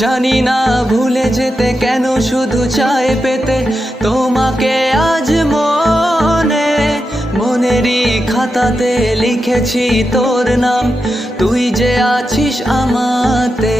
জানি না ভুলে যেতে কেন শুধু চায় পেতে। তোমাকে আজ মনে, মনেরই খাতাতে লিখেছি তোর নাম। তুই যে আছিস আমাতে,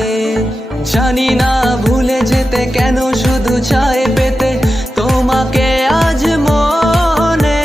জানি না ভুলে যেতে কেন শুধু চায় পেতে। তোমাকে আজ মনে,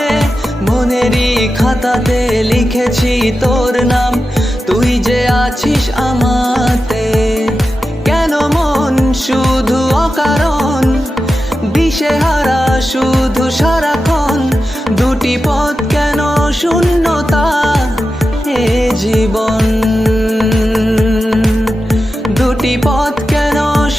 মনেরই খাতাতে লিখেছি তোর নাম। তুই যে আছিস আমার দিশেহারা শুধু সারাক্ষণ। দুটি পথ কেন শূন্যতা? এ জীবন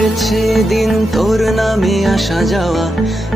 কাটছে দিন তোর নামে আসা যাওয়া।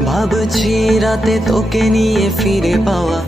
ভাবছি রাতে তোকে নিয়ে ফিরে পাওয়া।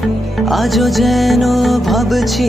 আজও যেন ভাবছি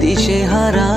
দিশে হারা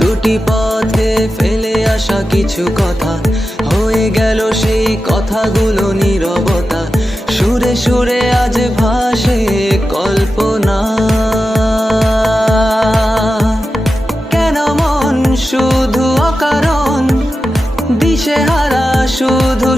দুটি পথে ফেলে আসা কিছু কথা, হয়ে গেল সেই কথাগুলো নীরবতা। সুরে সুরে আজ ভাসে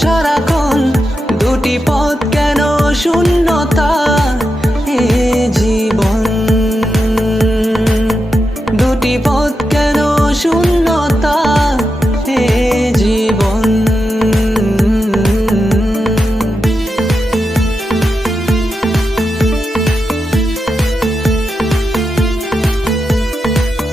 সারাক্ষণ দুটি পথ কেন শূন্যতা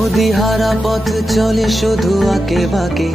নদী হারা পথ চলে শুধু আঁকে বাঁকে,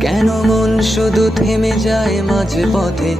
কেন মন শুধু থেমে যায় মাঝে পথে?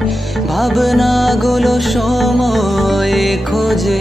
ভাবনাগুলো সময় খোঁজে।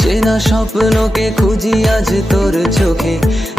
চেনা স্বপ্নকে খুঁজি আজ তোর চোখে,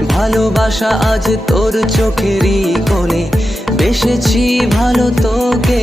ভালোবাসা আজ তোর চোখেরই কোণে। বেসেছি ভালো তোকে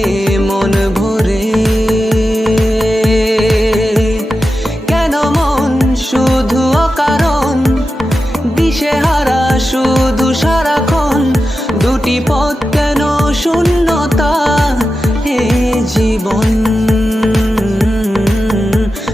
দিশেহারা শুধু সারাক্ষণ, দুটি পথ কেন শূন্যতা? হে জীবন,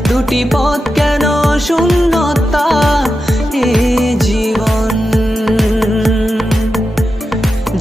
দুটি পথ কেন শূন্যতা? হে জীবন,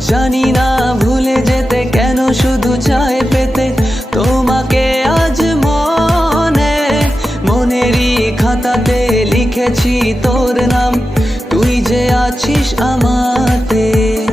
জানি না ভুলে যেতে কেন শুধু চাই পেতে। তোমাকে আজ মনে, মনেরই খাতাতে লিখেছি তোর নাম। আমাতে।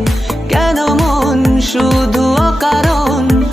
কেন মন শুধু অকারণ?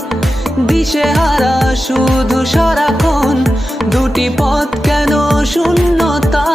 দিশে হারা শুধু সারাক্ষণ। দুটি পথ কেন শূন্যতা?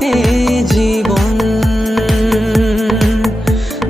এ জীবন।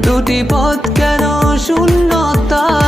দুটি পথ কেন শূন্যতা?